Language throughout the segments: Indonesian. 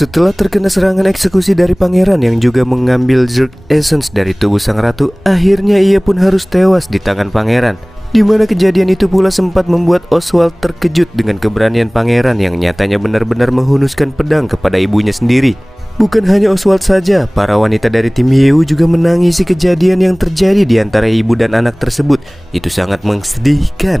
Setelah terkena serangan eksekusi dari pangeran yang juga mengambil Zerg Essence dari tubuh sang ratu, akhirnya ia pun harus tewas di tangan pangeran. Di mana kejadian itu pula sempat membuat Oswald terkejut dengan keberanian pangeran yang nyatanya benar-benar menghunuskan pedang kepada ibunya sendiri. Bukan hanya Oswald saja, para wanita dari tim Yew juga menangisi kejadian yang terjadi di antara ibu dan anak tersebut. Itu sangat mengsedihkan.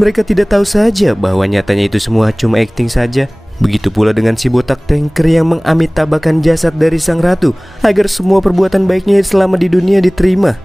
Mereka tidak tahu saja bahwa nyatanya itu semua cuma acting saja. Begitu pula dengan si botak tanker yang mengamit tabakan jasad dari sang ratu agar semua perbuatan baiknya selama di dunia diterima.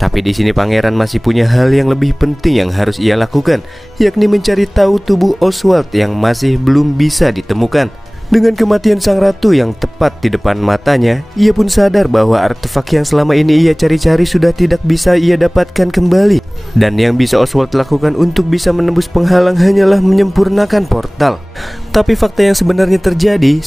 Tapi di sini pangeran masih punya hal yang lebih penting yang harus ia lakukan, yakni mencari tahu tubuh Oswald yang masih belum bisa ditemukan. Dengan kematian sang ratu yang tepat di depan matanya, ia pun sadar bahwa artefak yang selama ini ia cari-cari sudah tidak bisa ia dapatkan kembali. Dan yang bisa Oswald lakukan untuk bisa menembus penghalang hanyalah menyempurnakan portal. Tapi fakta yang sebenarnya terjadi,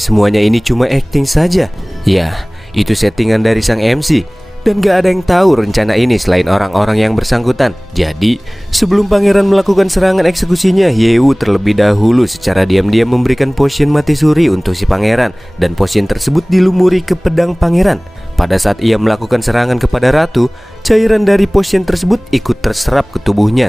semuanya ini cuma acting saja. Ya, itu settingan dari sang MC dan gak ada yang tahu rencana ini selain orang-orang yang bersangkutan. Jadi, sebelum pangeran melakukan serangan eksekusinya, Yewu terlebih dahulu secara diam-diam memberikan potion mati suri untuk si pangeran dan potion tersebut dilumuri ke pedang pangeran. Pada saat ia melakukan serangan kepada ratu, cairan dari potion tersebut ikut terserap ke tubuhnya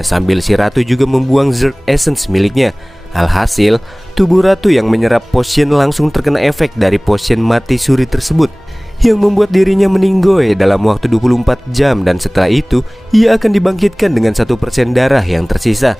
sambil si ratu juga membuang Zerg Essence miliknya. Alhasil, tubuh ratu yang menyerap potion langsung terkena efek dari potion mati suri tersebut yang membuat dirinya meninggoy dalam waktu 24 jam dan setelah itu ia akan dibangkitkan dengan satu persen darah yang tersisa.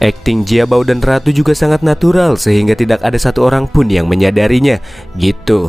Acting Jiabao dan Ratu juga sangat natural sehingga tidak ada satu orang pun yang menyadarinya. Gitu.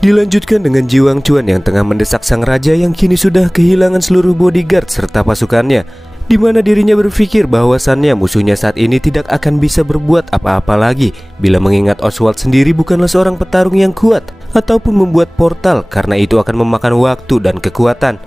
Dilanjutkan dengan Jiwang Chuan yang tengah mendesak sang raja yang kini sudah kehilangan seluruh bodyguard serta pasukannya di mana dirinya berpikir bahwasannya musuhnya saat ini tidak akan bisa berbuat apa-apa lagi bila mengingat Oswald sendiri bukanlah seorang petarung yang kuat ataupun membuat portal karena itu akan memakan waktu dan kekuatan.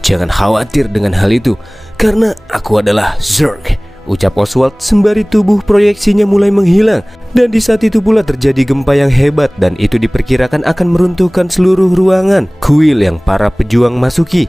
Jangan khawatir dengan hal itu karena aku adalah Zerg. Ucap Oswald sembari tubuh proyeksinya mulai menghilang Dan di saat itu pula terjadi gempa yang hebat Dan itu diperkirakan akan meruntuhkan seluruh ruangan Kuil yang para pejuang masuki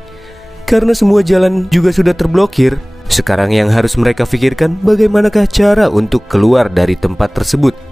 Karena semua jalan juga sudah terblokir Sekarang yang harus mereka pikirkan Bagaimanakah cara untuk keluar dari tempat tersebut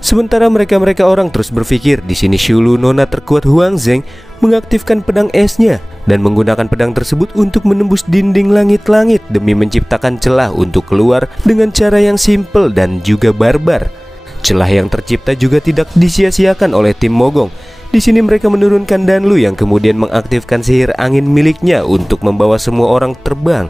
Sementara mereka-mereka orang terus berpikir di sini Shulu Nona terkuat Huang Zeng mengaktifkan pedang esnya dan menggunakan pedang tersebut untuk menembus dinding langit-langit demi menciptakan celah untuk keluar dengan cara yang simple dan juga barbar. Celah yang tercipta juga tidak disia-siakan oleh tim Mogong. Di sini mereka menurunkan Danlu yang kemudian mengaktifkan sihir angin miliknya untuk membawa semua orang terbang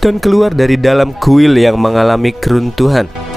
dan keluar dari dalam kuil yang mengalami keruntuhan.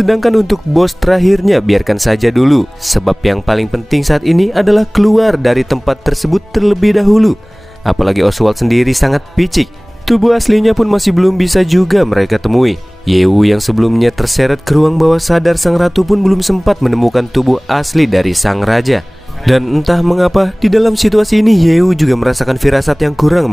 Sedangkan untuk bos terakhirnya biarkan saja dulu. Sebab yang paling penting saat ini adalah keluar dari tempat tersebut terlebih dahulu. Apalagi Oswald sendiri sangat picik. Tubuh aslinya pun masih belum bisa juga mereka temui. Yewu yang sebelumnya terseret ke ruang bawah sadar sang ratu pun belum sempat menemukan tubuh asli dari sang raja. Dan entah mengapa di dalam situasi ini Yewu juga merasakan firasat yang kurang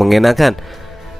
mengenakan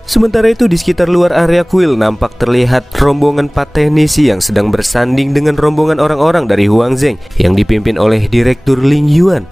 Sementara itu di sekitar luar area kuil nampak terlihat rombongan teknisi yang sedang bersanding dengan rombongan orang-orang dari Huang Zeng yang dipimpin oleh Direktur Ling Yuan.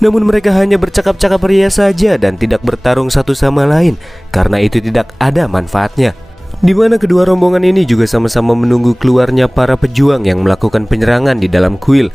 Namun mereka hanya bercakap-cakap ria saja dan tidak bertarung satu sama lain karena itu tidak ada manfaatnya. Di mana kedua rombongan ini juga sama-sama menunggu keluarnya para pejuang yang melakukan penyerangan di dalam kuil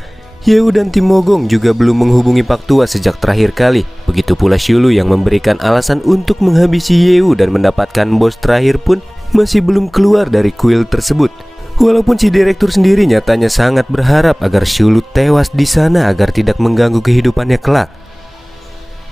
Yehu dan tim Mogong juga belum menghubungi Pak Tua sejak terakhir kali. Begitu pula Shulu yang memberikan alasan untuk menghabisi Yehu dan mendapatkan bos terakhir pun masih belum keluar dari kuil tersebut. Walaupun si direktur sendiri nyatanya sangat berharap agar Shulu tewas di sana agar tidak mengganggu kehidupannya kelak.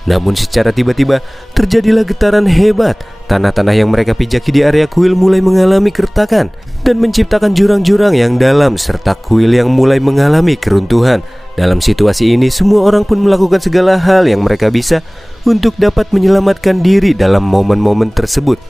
Namun secara tiba-tiba terjadilah getaran hebat. Tanah-tanah yang mereka pijaki di area kuil mulai mengalami keretakan Dan menciptakan jurang-jurang yang dalam Serta kuil yang mulai mengalami keruntuhan. Dalam situasi ini semua orang pun melakukan segala hal yang mereka bisa Untuk dapat menyelamatkan diri dalam momen-momen tersebut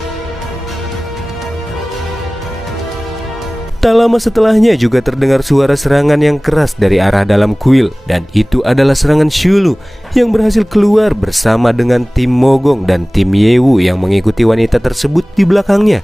Tak lama setelahnya juga terdengar suara serangan yang keras dari arah dalam kuil. Dan itu adalah serangan Shulu yang berhasil keluar bersama dengan tim Mogong dan tim Yewu yang mengikuti wanita tersebut di belakangnya.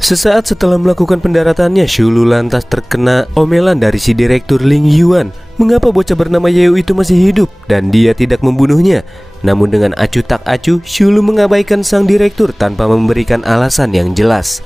Sesaat setelah melakukan pendaratannya Shulu lantas terkena omelan dari si direktur Ling Yuan. Mengapa bocah bernama Yewu itu masih hidup dan dia tidak membunuhnya? Namun dengan acu tak acu Shulu mengabaikan sang direktur tanpa memberikan alasan yang jelas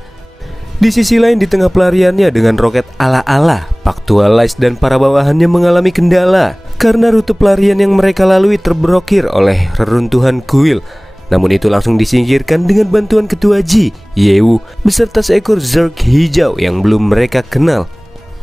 Di sisi lain di tengah pelariannya dengan roket ala-ala, Pactualize dan para bawahannya mengalami kendala karena rute pelarian yang mereka lalui terblokir oleh reruntuhan kuil. Namun itu langsung disingkirkan dengan bantuan ketua Ji, Yewu, beserta seekor Zerg hijau yang belum mereka kenal.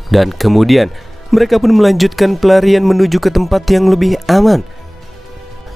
Dan kemudian mereka pun melanjutkan pelarian menuju ke tempat yang lebih aman.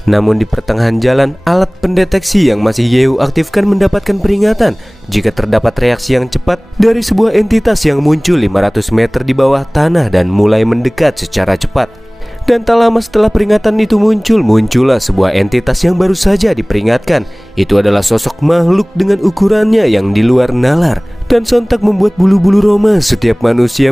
Namun di pertengahan jalan, alat pendeteksi yang masih Yehu aktifkan mendapatkan peringatan jika terdapat reaksi yang cepat dari sebuah entitas yang muncul 500 meter di bawah tanah dan mulai mendekat secara cepat. Dan tak lama setelah peringatan itu muncul, muncullah sebuah entitas yang baru saja diperingatkan. Itu adalah sosok makhluk dengan ukurannya yang di luar nalar dan sontak membuat bulu-bulu Roma setiap manusia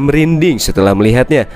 merinding setelah melihatnya.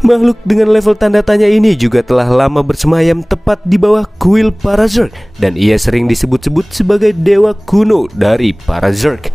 Makhluk dengan level tanda tanya ini juga telah lama bersemayam tepat di bawah kuil para Zerg dan ia sering disebut-sebut sebagai dewa kuno dari para Zerg.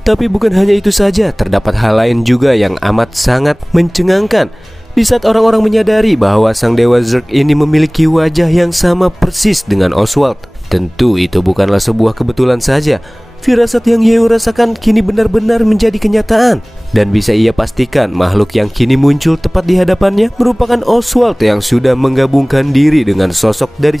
Tapi bukan hanya itu saja, terdapat hal lain juga yang amat sangat mencengangkan. Di saat orang-orang menyadari bahwa sang dewa Zerg ini memiliki wajah yang sama persis dengan Oswald Tentu itu bukanlah sebuah kebetulan saja. Firasat yang Yeo rasakan kini benar-benar menjadi kenyataan. Dan bisa ia pastikan makhluk yang kini muncul tepat di hadapannya merupakan Oswald yang sudah menggabungkan diri dengan sosok dari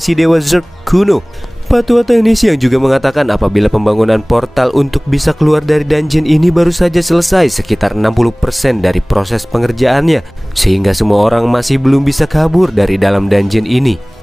si dewa Zerg kuno Patua teknis yang juga mengatakan apabila pembangunan portal untuk bisa keluar dari dungeon ini baru saja selesai sekitar 60% dari proses pengerjaannya Sehingga semua orang masih belum bisa kabur dari dalam dungeon ini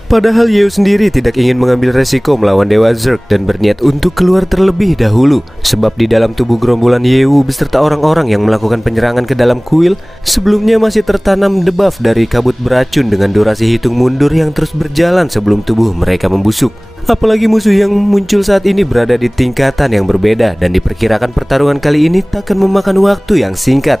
Padahal Yeo sendiri tidak ingin mengambil resiko melawan Dewa Zerg dan berniat untuk keluar terlebih dahulu. Sebab di dalam tubuh gerombolan Yewu beserta orang-orang yang melakukan penyerangan ke dalam kuil Sebelumnya masih tertanam debuff dari kabut beracun dengan durasi hitung mundur yang terus berjalan sebelum tubuh mereka membusuk. Apalagi musuh yang muncul saat ini berada di tingkatan yang berbeda Dan diperkirakan pertarungan kali ini takkan memakan waktu yang singkat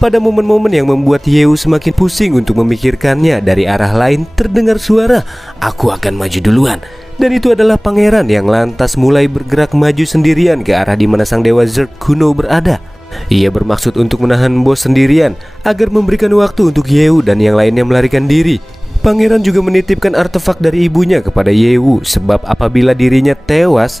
pada momen-momen yang membuat Yehu semakin pusing untuk memikirkannya dari arah lain terdengar suara Aku akan maju duluan. Dan itu adalah pangeran yang lantas mulai bergerak maju sendirian ke arah di mana sang dewa Zerg kuno berada. Ia bermaksud untuk menahan bos sendirian agar memberikan waktu untuk Yehu dan yang lainnya melarikan diri. Pangeran juga menitipkan artefak dari ibunya kepada Yehu sebab apabila dirinya tewas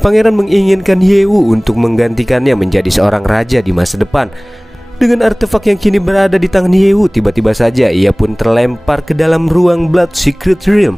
Pangeran menginginkan Yehu untuk menggantikannya menjadi seorang raja di masa depan dengan artefak yang kini berada di tangan Yehu, tiba-tiba saja ia pun terlempar ke dalam ruang Blood Secret Realm.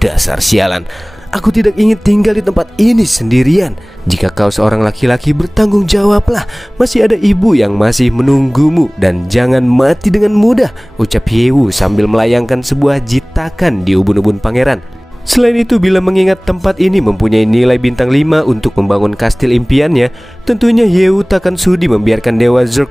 Dasar sialan, aku tidak ingin tinggal di tempat ini sendirian. Jika kau seorang laki-laki bertanggung jawablah, masih ada ibu yang masih menunggumu dan jangan mati dengan mudah, ucap Yehu sambil melayangkan sebuah jitakan di ubun-ubun pangeran. Selain itu, bila mengingat tempat ini mempunyai nilai bintang 5 untuk membangun kastil impiannya, tentunya Yehu takkan sudi membiarkan Dewa Zerg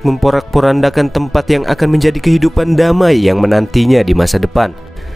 memporak-porandakan tempat yang akan menjadi kehidupan damai yang menantinya di masa depan.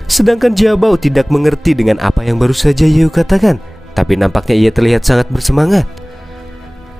Sedangkan Jabau tidak mengerti dengan apa yang baru saja Yehu katakan, tapi nampaknya ia terlihat sangat bersemangat.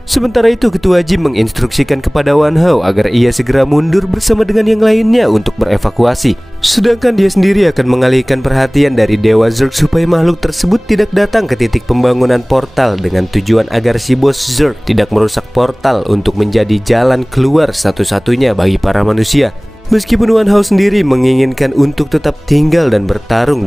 Sementara itu Ketua Jim menginstruksikan kepada Wan Hao agar ia segera mundur bersama dengan yang lainnya untuk berevakuasi. Sedangkan dia sendiri akan mengalihkan perhatian dari Dewa Zerg supaya makhluk tersebut tidak datang ke titik pembangunan portal dengan tujuan agar si bos Zerg tidak merusak portal untuk menjadi jalan keluar satu-satunya bagi para manusia. Meskipun Wan Hao sendiri menginginkan untuk tetap tinggal dan bertarung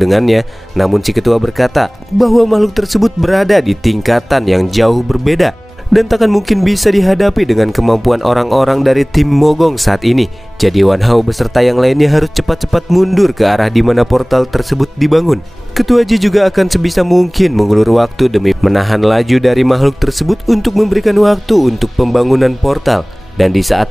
dengannya, namun si ketua berkata bahwa makhluk tersebut berada di tingkatan yang jauh berbeda dan takkan mungkin bisa dihadapi dengan kemampuan orang-orang dari tim Mogong saat ini. Jadi Wan Hao beserta yang lainnya harus cepat-cepat mundur ke arah di mana portal tersebut dibangun. Ketua Ji juga akan sebisa mungkin mengulur waktu demi menahan laju dari makhluk tersebut untuk memberikan waktu untuk pembangunan portal. Dan di saat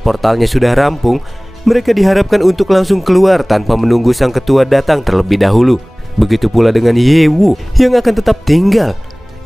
portalnya sudah rampung, mereka diharapkan untuk langsung keluar tanpa menunggu sang ketua datang terlebih dahulu. Begitu pula dengan Yewu yang akan tetap tinggal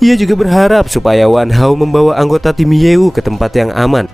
ia juga berharap supaya Wan Hao membawa anggota tim Yewu ke tempat yang aman.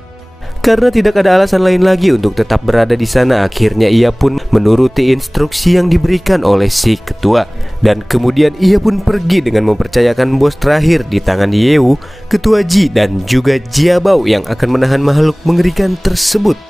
Karena tidak ada alasan lain lagi untuk tetap berada di sana, akhirnya ia pun menuruti instruksi yang diberikan oleh si ketua. Dan kemudian ia pun pergi dengan mempercayakan bos terakhir di tangan Yewu, ketua Ji dan juga Jiabao yang akan menahan makhluk mengerikan tersebut.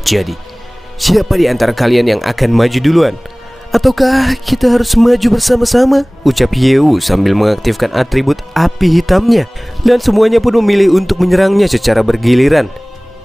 Jadi, siapa di antara kalian yang akan maju duluan? Ataukah kita harus maju bersama-sama? Ucap Yewu sambil mengaktifkan atribut api hitamnya Dan semuanya pun memilih untuk menyerangnya secara bergiliran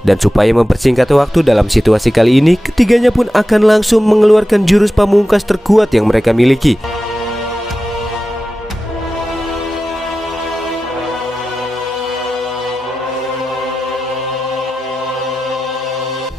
Dan supaya mempersingkat waktu dalam situasi kali ini, ketiganya pun akan langsung mengeluarkan jurus pamungkas terkuat yang mereka miliki.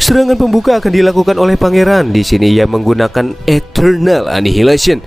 Serangan pembuka akan dilakukan oleh pangeran. Di sini ia menggunakan Eternal Annihilation.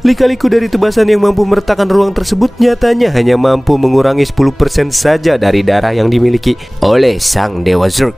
Lika-liku dari tebasan yang mampu meretakan ruang tersebut nyatanya hanya mampu mengurangi 10% saja dari darah yang dimiliki oleh sang Dewa Zerg.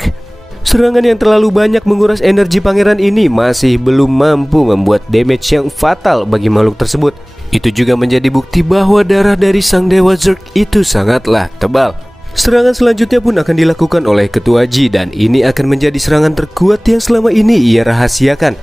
Serangan yang terlalu banyak menguras energi pangeran ini masih belum mampu membuat damage yang fatal bagi makhluk tersebut. Itu juga menjadi bukti bahwa darah dari sang Dewa Zerg itu sangatlah tebal. Serangan selanjutnya pun akan dilakukan oleh Ketua Ji dan ini akan menjadi serangan terkuat yang selama ini ia rahasiakan.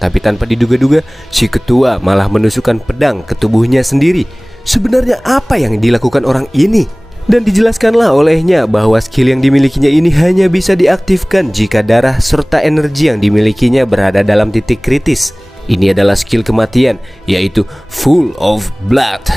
Tapi tanpa diduga-duga, si ketua malah menusukkan pedang ke tubuhnya sendiri. Sebenarnya apa yang dilakukan orang ini? Dan dijelaskanlah olehnya bahwa skill yang dimilikinya ini hanya bisa diaktifkan jika darah serta energi yang dimilikinya berada dalam titik kritis. Ini adalah skill kematian, yaitu Full of Blood.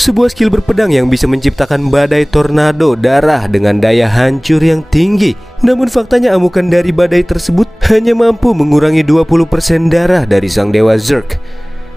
Sebuah skill berpedang yang bisa menciptakan badai tornado darah dengan daya hancur yang tinggi Namun faktanya amukan dari badai tersebut hanya mampu mengurangi 20% darah dari sang dewa Zerg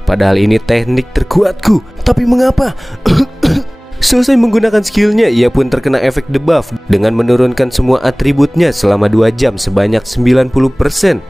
Padahal ini teknik terkuatku Tapi mengapa? Selesai menggunakan skillnya, ia pun terkena efek debuff dengan menurunkan semua atributnya selama 2 jam sebanyak 90%.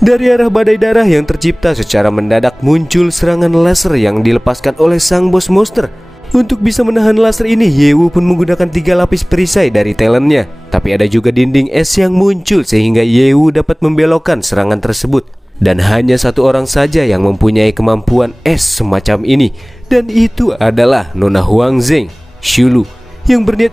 Dari arah badai darah yang tercipta secara mendadak muncul serangan laser yang dilepaskan oleh sang bos monster untuk bisa menahan laser ini, Yewu pun menggunakan tiga lapis perisai dari talentnya. Tapi ada juga dinding es yang muncul sehingga Yewu dapat membelokkan serangan tersebut. Dan hanya satu orang saja yang mempunyai kemampuan es semacam ini Dan itu adalah Nona Huang Zeng, Shulu Yang berniat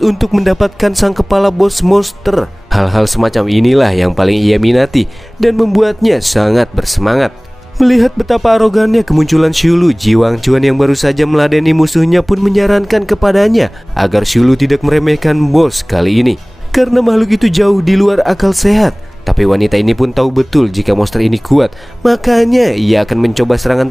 untuk mendapatkan sang kepala bos monster Hal-hal semacam inilah yang paling ia minati Dan membuatnya sangat bersemangat Melihat betapa arogannya kemunculan Shulu, Jiwang Chuan yang baru saja meladeni musuhnya pun menyarankan kepadanya agar Shulu tidak meremehkan bos kali ini. Karena makhluk itu jauh di luar akal sehat. Tapi wanita ini pun tahu betul jika monster ini kuat, makanya ia akan mencoba serangan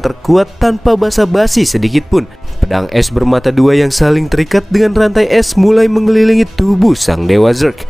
terkuat tanpa basa-basi sedikit pun. Pedang es bermata dua yang saling terikat dengan rantai es mulai mengelilingi tubuh sang dewa Zerg.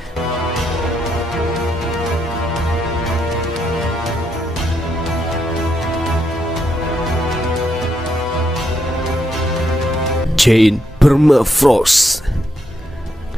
Chain Permafrost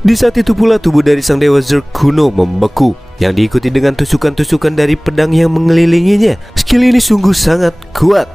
Di saat itu pula tubuh dari sang dewa Zerg kuno membeku yang diikuti dengan tusukan-tusukan dari pedang yang mengelilinginya. Skill ini sungguh sangat kuat.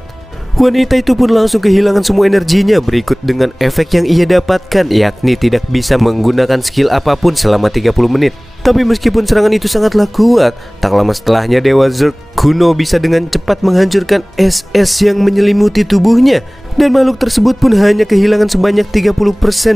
Wanita itu pun langsung kehilangan semua energinya berikut dengan efek yang ia dapatkan yakni tidak bisa menggunakan skill apa pun selama 30 menit. Tapi meskipun serangan itu sangatlah kuat, tak lama setelahnya Dewa Zerg kuno bisa dengan cepat menghancurkan SS yang menyelimuti tubuhnya dan makhluk tersebut pun hanya kehilangan sebanyak 30%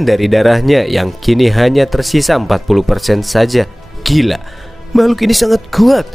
dari darahnya yang kini hanya tersisa 40% saja. Gila, makhluk ini sangat kuat.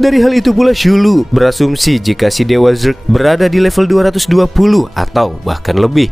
Dari hal itu pula Shulu berasumsi jika si Dewa Zerg berada di level 220 atau bahkan lebih.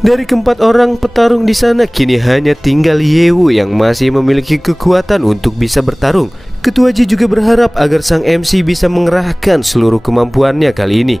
Dari keempat orang petarung di sana kini hanya tinggal Yewu yang masih memiliki kekuatan untuk bisa bertarung. Ketua Ji juga berharap agar sang MC bisa mengerahkan seluruh kemampuannya kali ini.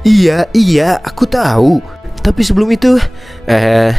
Iya, iya, aku tahu. Tapi sebelum itu, eh,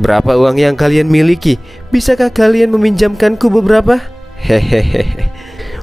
berapa uang yang kalian miliki? Bisakah kalian meminjamkanku beberapa? Hehehe.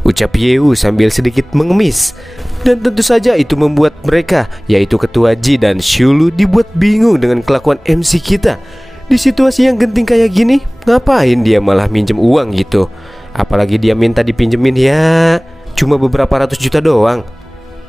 Ucap Yehu sambil sedikit mengemis. Dan tentu saja itu membuat mereka, yaitu Ketua Ji dan Shulu dibuat bingung dengan kelakuan MC kita. Di situasi yang genting kayak gini, ngapain dia malah minjem uang gitu? Apalagi dia minta dipinjemin ya, cuma beberapa ratus juta doang.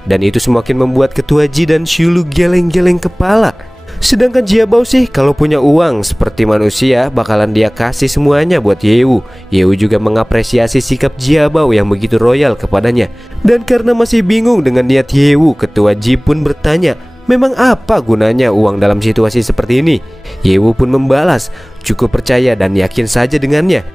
Dan itu semakin membuat ketua Ji dan Shulu geleng-geleng kepala. Sedangkan Jiabao sih kalau punya uang seperti manusia bakalan dia kasih semuanya buat Yewu Yewu juga mengapresiasi sikap Jiabao yang begitu royal kepadanya. Dan karena masih bingung dengan niat Yewu Ketua Ji pun bertanya Memang apa gunanya uang dalam situasi seperti ini? Yewu pun membalas Cukup percaya dan yakin saja dengannya.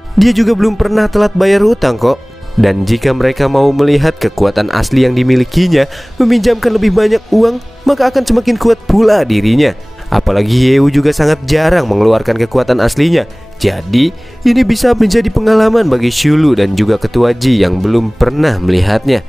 Dia juga belum pernah telat bayar hutang kok dan jika mereka mau melihat kekuatan asli yang dimilikinya, meminjamkan lebih banyak uang, maka akan semakin kuat pula dirinya. Apalagi Yehu juga sangat jarang mengeluarkan kekuatan aslinya. Jadi, ini bisa menjadi pengalaman bagi Shulu dan juga Ketua Ji yang belum pernah melihatnya.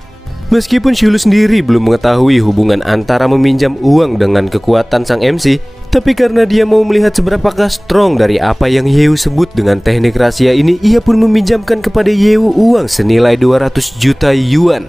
Meskipun Shulu sendiri belum mengetahui hubungan antara meminjam uang dengan kekuatan sang MC, tapi karena dia mau melihat seberapakah strong dari apa yang Yehu sebut dengan teknik rahasia ini, ia pun meminjamkan kepada Yehu uang senilai 200 juta yuan.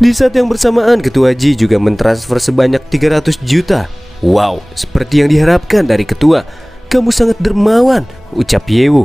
Di saat yang bersamaan, Ketua Ji juga mentransfer sebanyak 300 juta. Wow, seperti yang diharapkan dari Ketua. Kamu sangat dermawan, ucap Yehu.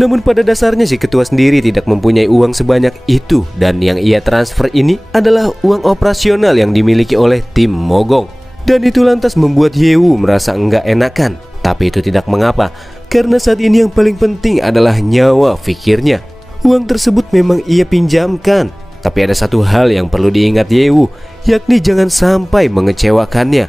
Namun pada dasarnya si ketua sendiri tidak mempunyai uang sebanyak itu dan yang ia transfer ini adalah uang operasional yang dimiliki oleh tim Mogong. Dan itu lantas membuat Yewu merasa enggak enakan. Tapi itu tidak mengapa karena saat ini yang paling penting adalah nyawa pikirnya. Uang tersebut memang ia pinjamkan, tapi ada satu hal yang perlu diingat Yewu, yakni jangan sampai mengecewakannya.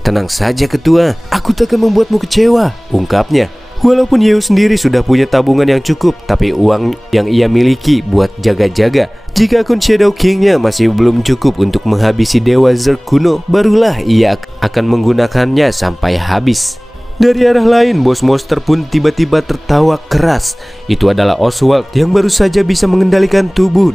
Tenang saja ketua, aku takkan membuatmu kecewa, ungkapnya. Walaupun Yeo sendiri sudah punya tabungan yang cukup, tapi uang yang ia miliki buat jaga-jaga. Jika akun Shadow Kingnya masih belum cukup untuk menghabisi Dewa Zerg kuno, barulah ia akan menggunakannya sampai habis. Dari arah lain, bos monster pun tiba-tiba tertawa keras. Itu adalah Oswald yang baru saja bisa mengendalikan tubuh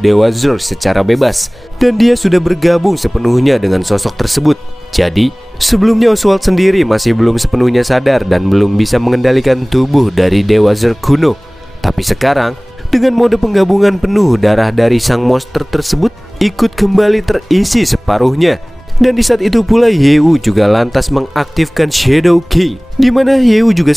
Dewa Zerg secara bebas. Dan dia sudah bergabung sepenuhnya dengan sosok tersebut. Jadi, sebelumnya Oswald sendiri masih belum sepenuhnya sadar dan belum bisa mengendalikan tubuh dari Dewa Zerg kuno. Tapi sekarang, dengan mode penggabungan penuh darah dari sang monster tersebut ikut kembali terisi separuhnya dan di saat itu pula Yehu juga lantas mengaktifkan Shadow King di mana Yehu juga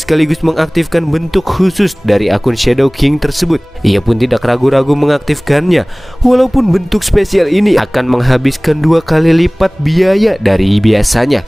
sekaligus mengaktifkan bentuk khusus dari akun Shadow King tersebut. Ia pun tidak ragu-ragu mengaktifkannya walaupun bentuk spesial ini akan menghabiskan dua kali lipat biaya dari biasanya.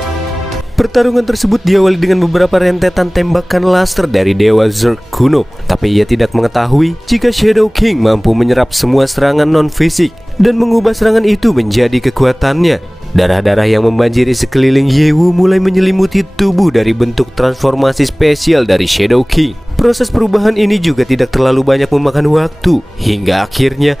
Pertarungan tersebut diawali dengan beberapa rentetan tembakan laser dari Dewa Zerg kuno. Tapi ia tidak mengetahui jika Shadow King mampu menyerap semua serangan non-fisik Dan mengubah serangan itu menjadi kekuatannya. Darah-darah yang membanjiri sekeliling Yewu mulai menyelimuti tubuh dari bentuk transformasi spesial dari Shadow King. Proses perubahan ini juga tidak terlalu banyak memakan waktu. Hingga akhirnya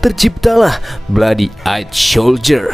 terciptalah Bloody Eyed Soldier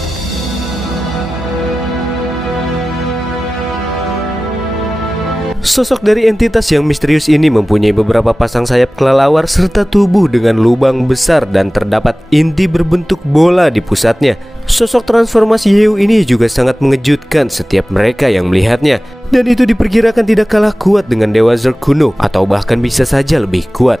Sosok dari entitas yang misterius ini mempunyai beberapa pasang sayap kelelawar serta tubuh dengan lubang besar dan terdapat inti berbentuk bola di pusatnya. Sosok transformasi Yehu ini juga sangat mengejutkan setiap mereka yang melihatnya dan itu diperkirakan tidak kalah kuat dengan Dewa Zerg kuno atau bahkan bisa saja lebih kuat.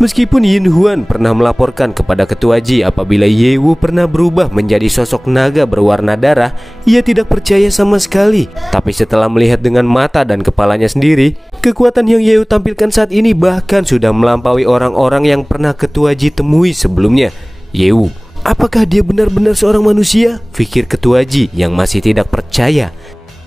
Meskipun Yin Huan pernah melaporkan kepada Ketua Ji apabila Yewu pernah berubah menjadi sosok naga berwarna darah, ia tidak percaya sama sekali. Tapi setelah melihat dengan mata dan kepalanya sendiri, kekuatan yang Yewu tampilkan saat ini bahkan sudah melampaui orang-orang yang pernah Ketua Ji temui sebelumnya. Yewu, apakah dia benar-benar seorang manusia? Pikir Ketua Ji yang masih tidak percaya.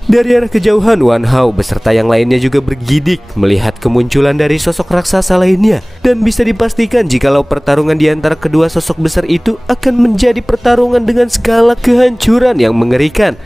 Dari arah kejauhan, Wan Hao beserta yang lainnya juga bergidik melihat kemunculan dari sosok raksasa lainnya dan bisa dipastikan jikalau pertarungan di antara kedua sosok besar itu akan menjadi pertarungan dengan skala kehancuran yang mengerikan.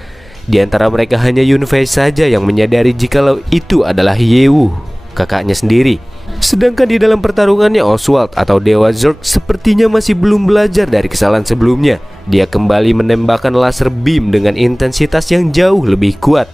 Di antara mereka hanya Yunfei saja yang menyadari jikalau itu adalah Yewu, kakaknya sendiri. Sedangkan di dalam pertarungannya Oswald atau Dewa Zerg sepertinya masih belum belajar dari kesalahan sebelumnya. Dia kembali menembakkan laser beam dengan intensitas yang jauh lebih kuat.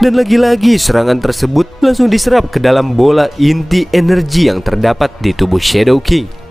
Dan lagi-lagi serangan tersebut langsung diserap ke dalam bola inti energi yang terdapat di tubuh Shadow King.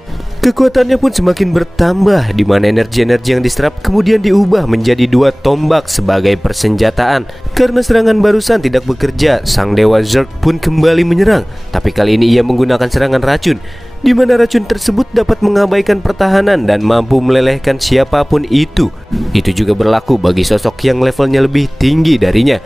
Kekuatannya pun semakin bertambah di mana energi-energi yang diserap kemudian diubah menjadi dua tombak sebagai persenjataan. Karena serangan barusan tidak bekerja, sang dewa Zerg pun kembali menyerang. Tapi kali ini ia menggunakan serangan racun di mana racun tersebut dapat mengabaikan pertahanan dan mampu melelehkan siapa pun itu. Itu juga berlaku bagi sosok yang levelnya lebih tinggi darinya.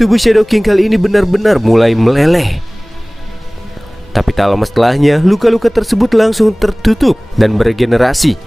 Tubuh Shadow King kali ini benar-benar mulai meleleh. Tapi tak lama setelahnya, luka-luka tersebut langsung tertutup dan beregenerasi.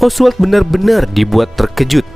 Oswald benar-benar dibuat terkejut.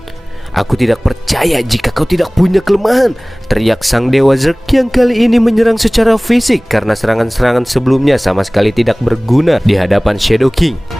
Aku tidak percaya jika kau tidak punya kelemahan Teriak sang dewa Zerg yang kali ini menyerang secara fisik Karena serangan-serangan sebelumnya sama sekali tidak berguna di hadapan Shadow King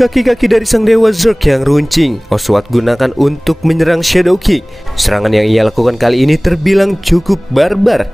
Kaki-kaki dari sang dewa Zerg yang runcing. Oswald gunakan untuk menyerang Shadow King. Serangan yang ia lakukan kali ini terbilang cukup barbar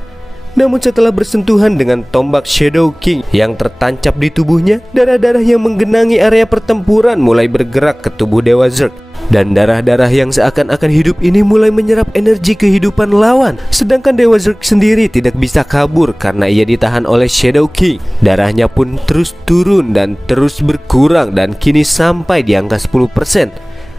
Namun setelah bersentuhan dengan tombak Shadow King yang tertancap di tubuhnya, darah-darah yang menggenangi area pertempuran mulai bergerak ke tubuh Dewa Zerg. Dan darah-darah yang seakan-akan hidup ini mulai menyerap energi kehidupan lawan. Sedangkan Dewa Zerg sendiri tidak bisa kabur karena ia ditahan oleh Shadow King. Darahnya pun terus turun dan terus berkurang dan kini sampai di angka 10%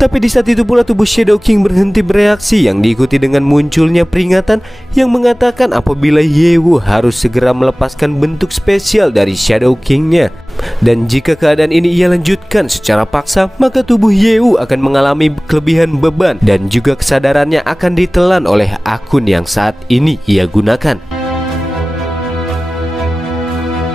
tapi di saat itu pula tubuh Shadow King berhenti bereaksi yang diikuti dengan munculnya peringatan yang mengatakan apabila Yewu harus segera melepaskan bentuk spesial dari Shadow Kingnya. Dan jika keadaan ini ia lanjutkan secara paksa, maka tubuh Yewu akan mengalami kelebihan beban dan juga kesadarannya akan ditelan oleh akun yang saat ini ia gunakan.